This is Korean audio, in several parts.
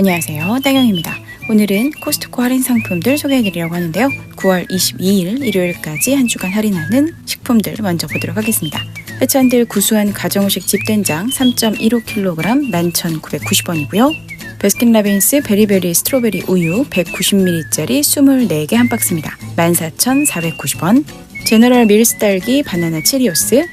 안녕하세요. 땅영입니다. 오늘은 코스트코 할인 상품들 소개해드리려고 하는데요. 9월 22일 일요일까지 한 주간 할인하는 식품들 먼저 보도록 하겠습니다. 해찬들 구수한 가정식 집된장 3.15kg 11,990원이고요. 베스킨라빈스 베리베리 스트로베리 우유 190ml짜리 24개 한 박스입니다. 14,490원. 제너럴 밀스 딸기 바나나 치리오스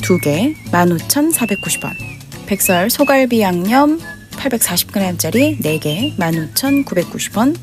2개 15,490원. 백설 소갈비 양념 840g짜리 4개 15,990원.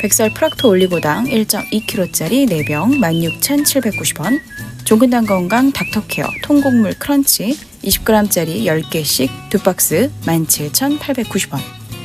백설 프락토 올리고당 1.2kg짜리 4병 16,790원. 종근당 건강 닥터케어 통곡물 크런치 20g짜리 10개씩 2박스 17,890원.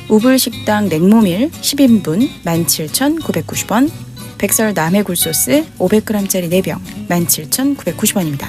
우불식당 냉모밀 10인분 17,990원. 백설 남해 굴소스 500g짜리 4병 17,990원입니다.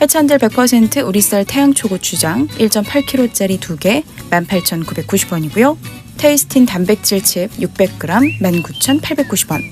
해찬들 100% 우리 쌀 태양초고추장 1.8kg짜리 2개 18,990원이고요. 테이스틴 단백질 칩 600g 19,890원.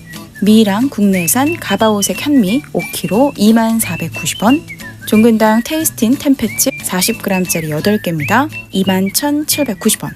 미랑 국내산 가바오색 현미 5kg 2490원. 종근당 테이스틴 템페칩 40g짜리 8개입니다. 21,790원.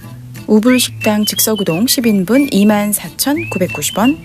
우불식당 즉석우동 10인분 24,990원.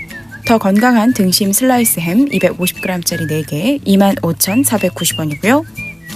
더 건강한 등심 슬라이스 햄 250g짜리 4개 25,490원이고요.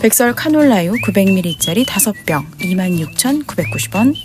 백설 카놀라유 900ml짜리 5병 26,990원.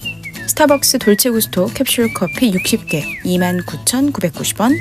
스타벅스 돌체구스토 캡슐 커피 60개 29,990원.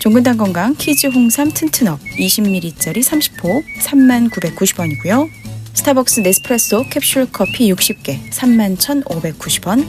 종근당 건강 키즈 홍삼 튼튼업 20ml짜리 30호 39,990원이고요. 스타벅스 네스프레소 캡슐 커피 60개 31,590원.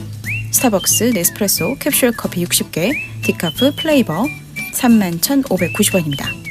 스타벅스 네스프레소 캡슐 커피 60개 디카프 플레이버 31,590원입니다.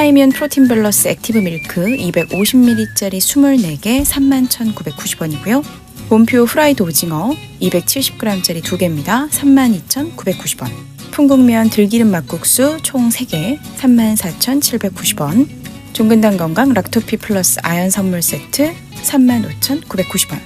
하이면 프로틴 밸러스 액티브 밀크 250ml짜리 24개 31,990원이고요. 본표 프라이드 오징어 270g짜리 2개입니다. 32,990원. 풍국면 들기름 막국수 총 3개 34,790원. 종근당 건강 락토피 플러스 아연 선물 세트 35,990원.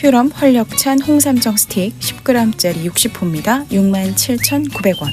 휴럼 활력찬 홍삼정 스틱 10g짜리 60호입니다. 67,900원.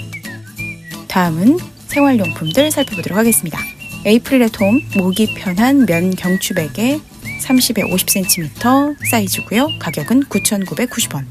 다음은 생활용품들 살펴보도록 하겠습니다. 에이프릴의 톰 모기 편한 면 경추백에 30에 50cm 사이즈고요. 가격은 9,990원.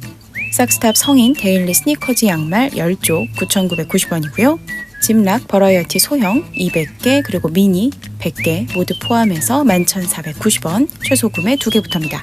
싹스탑 성인 데일리 스니커즈 양말 10쪽 9,990원이고요. 짐락 버라이어티 소형 200개 그리고 미니 100개 모두 포함해서 11,490원 최소 구매 2개부터입니다.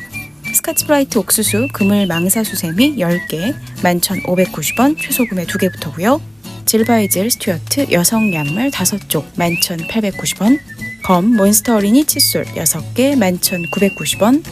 스카치 브라이트 옥수수 그물 망사수세미 10개 11,590원 최소 구매 2개부터고요. 질바이즐 스튜어트 여성 양말 5쪽 11,890원 검 몬스터 어린이 칫솔 6개 11,990원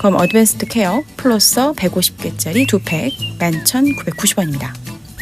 검 어드밴스드 케어 플러서 150개짜리 2팩 11,990원입니다.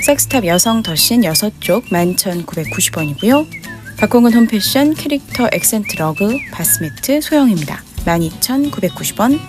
섹스탑 여성 더신 6쪽 11,990원이고요. 박공근 홈패션 캐릭터 액센트 러그 바스매트 소형입니다. 12,990원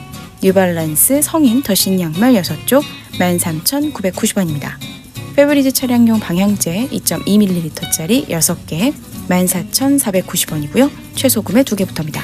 뉴발란스 성인 더신 양말 6쪽 13,990원입니다. 페브리즈 차량용 방향제 2.2ml짜리 6개 14,490원이고요. 최소 구매 2개부터입니다.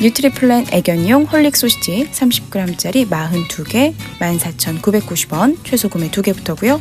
뉴트리플랜 애견용 홀릭 소시지 30g짜리 42개 14,990원 최소 구매 2개부터고요.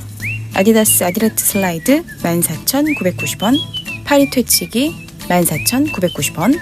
아디다스 아디레트 슬라이드 14,990원 파리 퇴치기 14,990원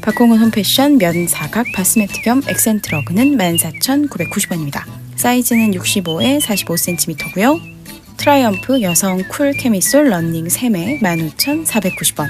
박홍은 홈패션 면 사각 바스매트 겸 액센트 러그는 14,990원입니다. 사이즈는 65에 45cm고요. 트라이엄프 여성 쿨 케미솔 런닝 3매 15,490원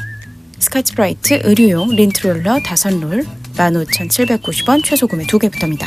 스카치브라이트 의류용 린트롤러 5롤 15,790원 최소 구매 2개부터입니다.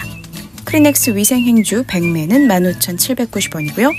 크리넥스 위생행주 100매는 15,790원이고요.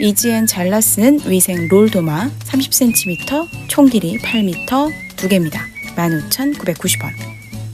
이지엔 잘라 쓰는 위생 롤 도마 30cm 총 길이 8m 2개입니다. 15,990원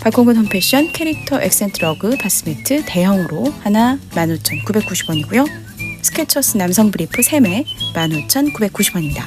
박공근 홈패션 캐릭터 액센트 러그 바스매트 대형으로 하나 15,990원이고요. 스케쳐스 남성 브리프 3매 15,990원입니다.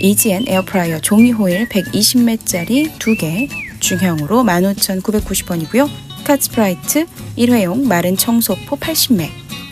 이지엔 에어프라이어 종이 호일 120매짜리 2개 중형으로 15,990원이고요. 카츠프라이트 1회용 마른 청소포 80매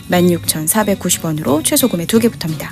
16,490원으로 최소 구매 2개부터입니다.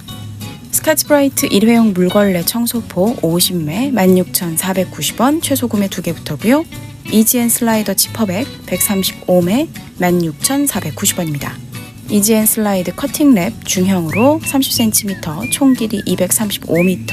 스카치브라이트 1회용 물걸레 청소포 50매 16,490원 최소 구매 2개부터고요. 이지엔 슬라이더 지퍼백 135매 16,490원입니다. 이지엔 슬라이드 커팅랩 중형으로 30cm 총 길이 235m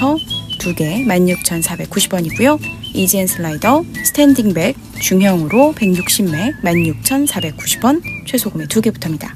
2개 16,490원이고요. 이지엔 슬라이더 스탠딩백 중형으로 160매 16,490원 최소 구매 2개 부터입니다.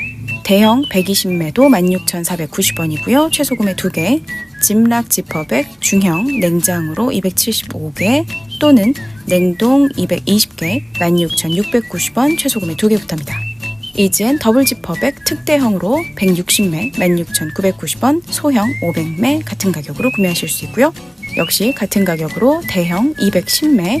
대형 120매도 16,490원이고요. 최소 구매 2개 짐락 지퍼백 중형 냉장으로 275개 또는 냉동 220개 16,690원 최소 금액 2개 부터입니다. 이젠 더블 지퍼백 특대형으로 160매 16,990원 소형 500매 같은 가격으로 구매하실 수 있고요. 역시 같은 가격으로 대형 210매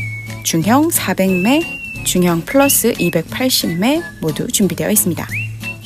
중형 400매 중형 플러스 280매 모두 준비되어 있습니다.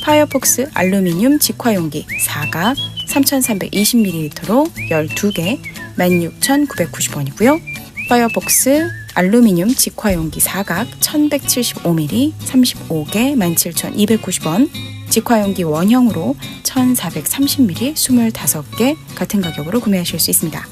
파이어폭스 알루미늄 직화용기 4가 3320ml로 12개 16,990원이고요. 파이어폭스 알루미늄 직화용기 사각 1175mm 35개 17,290원 직화용기 원형으로 1430mm 25개 같은 가격으로 구매하실 수 있습니다.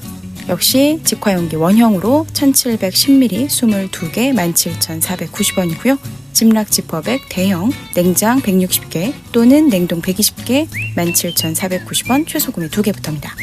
역시 직화용기 원형으로 1710mm 22개 17,490원이고요. 짐락 지퍼백 대형 냉장 160개 또는 냉동 120개 17,490원 최소금액 2개 부터입니다.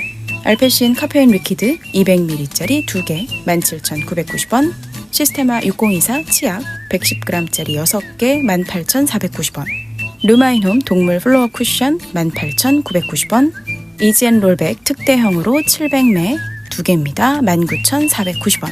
알페신 카페인 리퀴드 200ml짜리 2개 17,990원 시스테마 6024 치약 110g짜리 6개 18,490원. 루마인홈 동물 플로어 쿠션 18,990원. 이지앤 롤백 특대형으로 700매 2개입니다. 19,490원.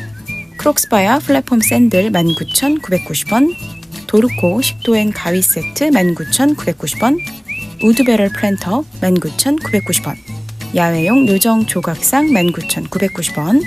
크록스바야 플랫폼 샌들 19,990원. 도르코 식도엔 가위 세트 19,990원. 우드베럴 플랜터 19,990원. 야외용 요정 조각상 19,990원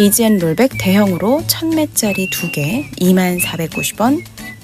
이지앤 롤백 대형으로 1000매짜리 2개 2490원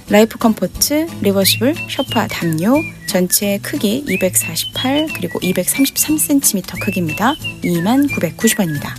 라이프 컴포트 리버시블 셔파 담요 전체 크기 248 그리고 233cm 크기입니다. 2990원입니다.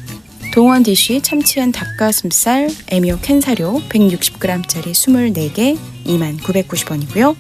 동원 디쉬 참치한 닭가슴살 에미오 캔 사료 160g짜리 24개 2990원이고요.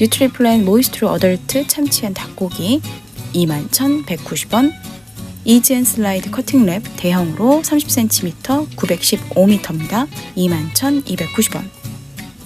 뉴트리플랜 모이스트로 어덜트 참치한 닭고기 21,190원 이지앤 슬라이드 커팅랩 대형으로 30cm 915m입니다. 21,290원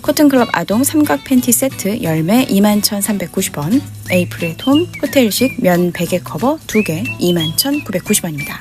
코튼클럽 아동 삼각 팬티 세트 열매 21,390원 에이프렛 홈 호텔식 면 베개 커버 2개 21,990원입니다.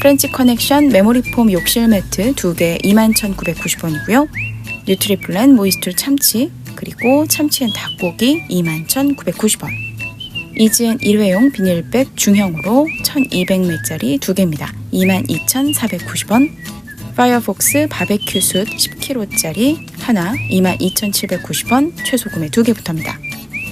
프렌치 커넥션 메모리 폼 욕실 매트 2개 21,990원이고요. 뉴트리플랜 모이스트 참치 그리고 참치엔 닭고기 21,990원 이지엔 일회용 비닐백 중형으로 1200ml짜리 2개입니다. 22,490원 파이어폭스 바베큐 숯 10kg짜리 하나 22,790원 최소금액 2개부터입니다.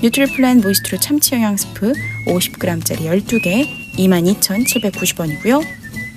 뉴트리플랜 모이스트로 참치 영양 스프 50g짜리 12개 22,790원이고요.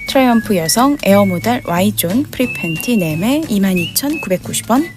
트라이엄프 여성 에어모달 Y존 프리팬티 4매 22,990원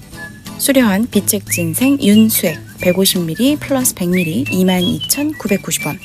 수려한 비책 진생 윤수액 150ml 플러스 100ml 22,990원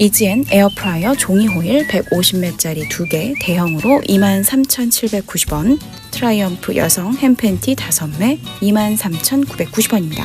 이지엔 에어프라이어 종이 호일 150매짜리 2개 대형으로 23,790원 트라이엄프 여성 햄팬티 5매 23,990원입니다.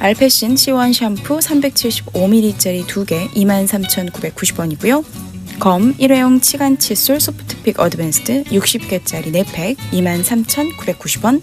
알페신 C1 샴푸 375ml짜리 2개 23,990원이고요. 검 1회용 치간 칫솔 소프트픽 어드밴스드 60개짜리 4팩 23,990원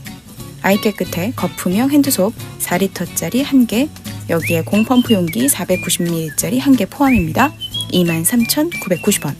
아이 깨끗해 거품형 핸드소프 4리터짜리 1개 여기에 공펌프 용기 490ml짜리 1개 포함입니다. 23,990원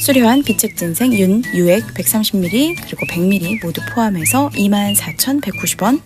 수려한 비책 진생 윤 유액 130ml 그리고 100ml 모두 포함해서 24,190원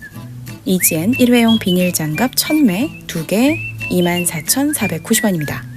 이지엔 1회용 비닐 장갑 1000매 2개 24,490원입니다.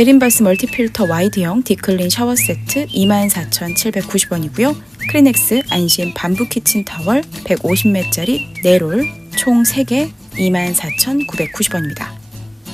데린바스 멀티필터 와이드형 디클린 샤워 세트 24,790원이고요. 크리넥스 안심 반부 키친 타월 150매짜리 4롤 총 3개 24,990원입니다.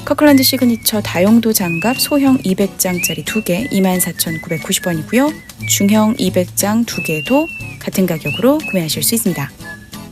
커클랜드 시그니처 다용도 장갑 소형 200장짜리 2개 24,990원이고요. 중형 200장 2개도 같은 가격으로 구매하실 수 있습니다.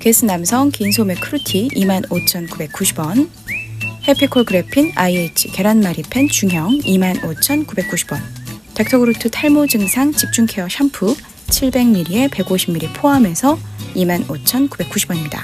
게스 남성 긴 소매 크루티 25,990원 해피콜 그래핀 IH 계란말이 팬 중형 25,990원 닥터그루트 탈모 증상 집중 케어 샴푸 700ml에 150ml 포함해서 25,990원입니다.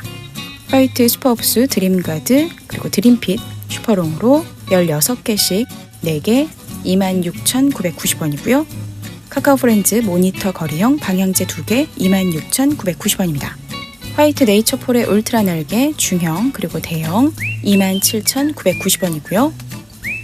화이트 슈퍼업스 드림가드 그리고 드림핏 슈퍼롱으로 16개씩 4개 26,990원이고요. 카카오 프렌즈 모니터 거리형 방향제 2개 26,990원입니다. 화이트 네이처폴의 울트라 날개 중형 그리고 대형 27,990원이고요.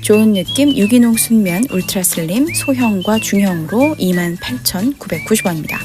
좋은 느낌 유기농 순면 울트라 슬림 소형과 중형으로 28,990원입니다.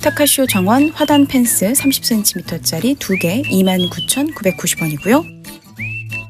타카쇼 정원 화단 펜스 30cm짜리 2개 29,990원이고요.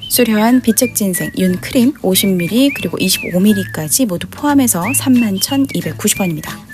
수려한 비책 진생 윤 크림 50ml 그리고 25ml까지 모두 포함해서 31,290원입니다.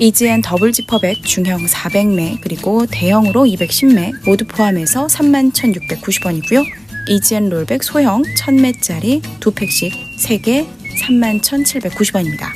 이지앤 더블 지퍼백 중형 400매 그리고 대형으로 210매 모두 포함해서 31,690원이고요. 이지앤 롤백 소형 1000매짜리 두 팩씩 3개 31,790원입니다.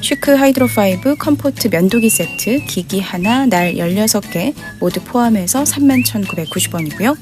슈크 하이드로 5 컴포트 면도기 세트 기기 하나 날 16개 모두 포함해서 31,990원이고요.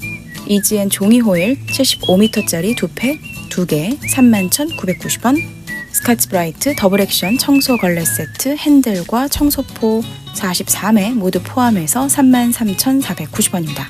이지앤 종이 호일 75m짜리 두 팩, 두 개, 31,990원. 스카치 브라이트 더블 액션 청소 걸레 세트 핸들과 청소포 44매 모두 포함해서 33,490원입니다.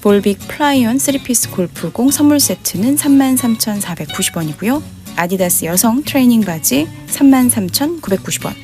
볼빅 플라이온 3피스 골프공 선물 세트는 33,490원이고요. 아디다스 여성 트레이닝 바지 33,990원.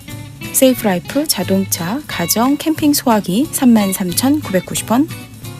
세이프라이프 자동차 가정 캠핑 소화기 33,990원.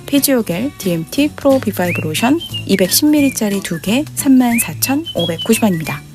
피지오겔 DMT 프로 B5 로션 210ml짜리 2개 34,590원입니다.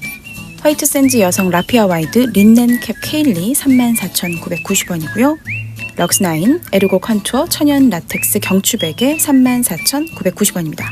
화이트 샌즈 여성 라피아 와이드 린넨 캡 케일리 34,990원이고요. 럭스9 에르고 컨투어 천연 라텍스 경추베개 34,990원입니다.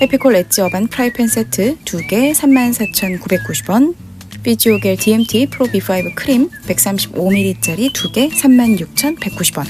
해피콜 엣지 어반 프라이팬 세트 2개 34,990원 피지오겔 DMT 프로 B5 크림 135ml짜리 2개 36,190원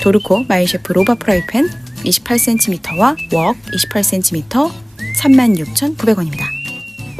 도르코 마이셰프 로바 프라이팬 28cm와 웍 28cm 36,900원입니다.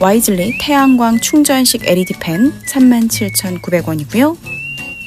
와이즐리 태양광 충전식 LED 펜 37,900원이고요.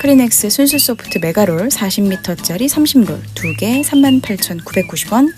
크리넥스 순수 소프트 메가롤 40m짜리 30롤 2개 38,990원.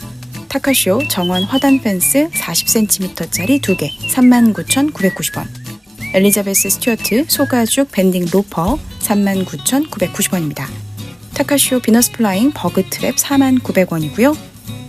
타카쇼 정원 화단 펜스 40cm짜리 2개 39,990원. 엘리자베스 스튜어트 소가죽 밴딩 로퍼 39,990원입니다. 타카쇼 비너스 플라잉 버그 트랩 4,900원이고요.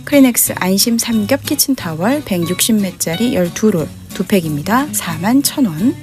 크리넥스 안심 삼겹 키친타월 160매짜리 12롤 2팩입니다. 41,000원.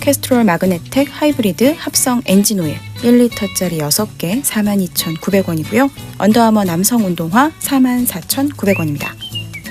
캐스트롤 마그네텍 하이브리드 합성 엔진 오일 1리터짜리 6개 42,900원이고요. 언더아머 남성 운동화 44,900원입니다.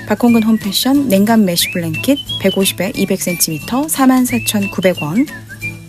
박홍근 홈패션 냉감 메쉬 블랭킷 150에 200cm 44,900원.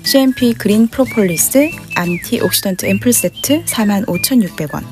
CMP 그린 프로폴리스 안티 옥시던트 앰플 세트 45,600원.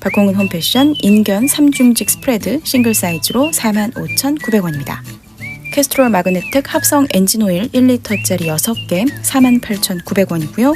박홍근 홈패션 인견 3중직 스프레드 싱글 사이즈로 45,900원입니다. 캐스트롤 마그네틱 합성 엔진오일 1리터짜리 6개 48,900원이고요.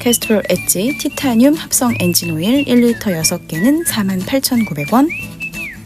캐스트롤 엣지 티타늄 합성 엔진오일 1리터 6개는 48,900원.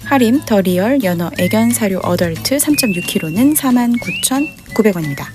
하림 더 리얼 연어 애견 사료 어덜트 3.6kg는 49,900원입니다.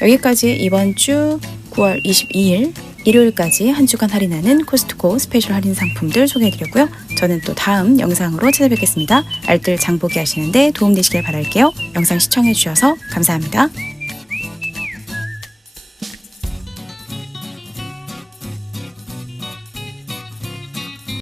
여기까지 이번 주 9월 22일 일요일까지 한 주간 할인하는 코스트코 스페셜 할인 상품들 소개해드렸고요. 저는 또 다음 영상으로 찾아뵙겠습니다. 알뜰 장보기 하시는데 도움되시길 바랄게요. 영상 시청해주셔서 감사합니다.